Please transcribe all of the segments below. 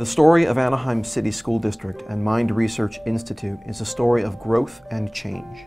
The story of Anaheim City School District and Mind Research Institute is a story of growth and change.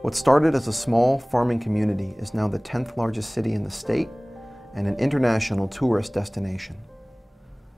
What started as a small farming community is now the 10th largest city in the state and an international tourist destination.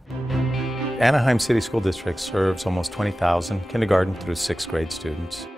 Anaheim City School District serves almost 20,000 kindergarten through sixth grade students.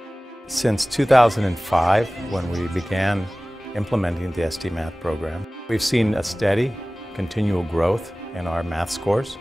Since 2005, when we began implementing the ST Math program, we've seen a steady, continual growth in our math scores.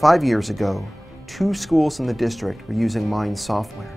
Five years ago, two schools in the district were using Mind software,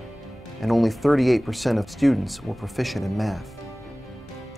and only 38% of students were proficient in math.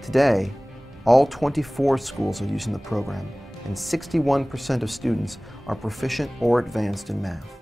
Today, all 24 schools are using the program, and 61% of students are proficient or advanced in math.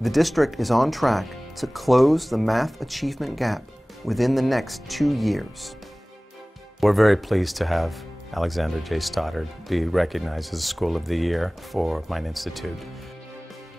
The district is on track to close the math achievement gap within the next two years. We're very pleased to have Alexander J. Stoddard be recognized as School of the Year for Mind Institute.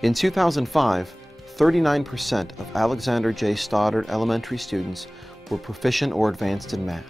In 2005, 39% of Alexander J. Stoddard elementary students were proficient or advanced in math.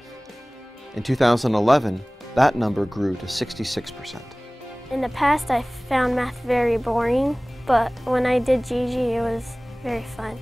In 2011, that number grew to 66%. In the past, I found math very boring, but when I did JiJi, it was very fun.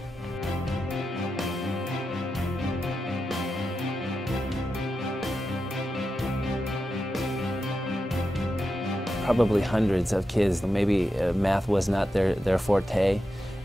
Probably hundreds of kids, maybe uh, math was not their, their forte.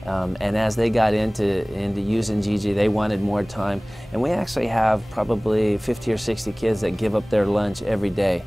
Um, and as they got into, into using JiJi, they wanted more time. And we actually have probably 50 or 60 kids that give up their lunch every day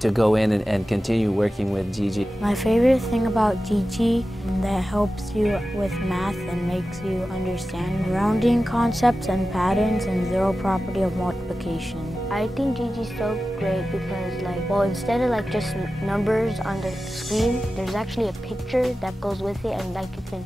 to go in and, and continue working with JiJi. My favorite thing about JiJi that helps you with math and makes you understand rounding concepts and patterns and zero property of multiplication. I think JiJi is so great because like, well, instead of like just numbers on the screen, there's actually a picture that goes with it and like you can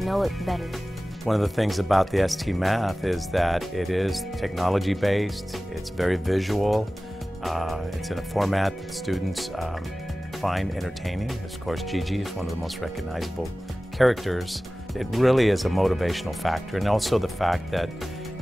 know it better. One of the things about the ST Math is that it is technology based, it's very visual, uh, it's in a format that students um, find entertaining. Of course, JiJi is one of the most recognizable characters. It really is a motivational factor and also the fact that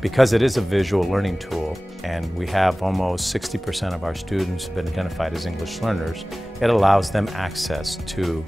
because it is a visual learning tool and we have almost 60% of our students have been identified as English learners, it allows them access to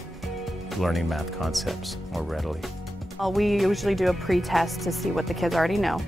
learning math concepts more readily. Uh, we usually do a pre-test to see what the kids already know.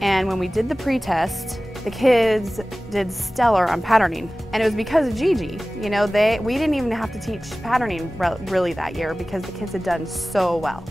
And when we did the pre-test, the kids did stellar on patterning. And it was because of JiJi. You know, they, we didn't even have to teach patterning re really that year because the kids had done so well.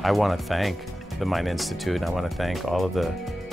I want to thank the Mind Institute and I want to thank all of the,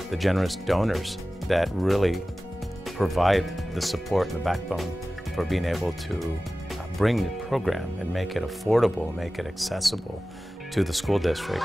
the generous donors that really provide the support and the backbone for being able to uh, bring the program and make it affordable, make it accessible to the school district.